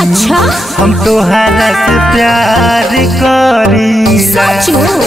अच्छा? हम तोहरा से प्यार करी।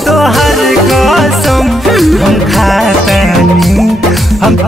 तोहर कसम हम खातनी हम तो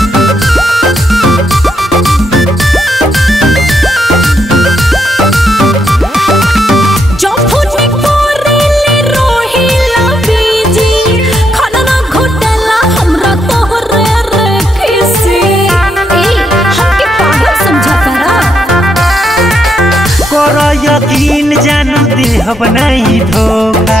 यकीन जानू देहब ही धोखा।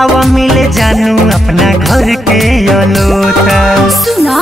आवा मिले जानू अपना घर के अलोता सुना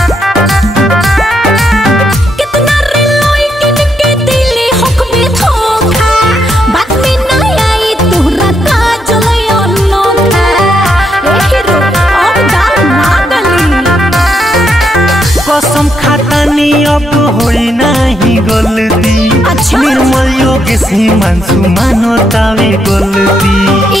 तनी अब होई नाही गलती। अच्छा। निर्मल योगेश हिमांशु मानो तावे गलती।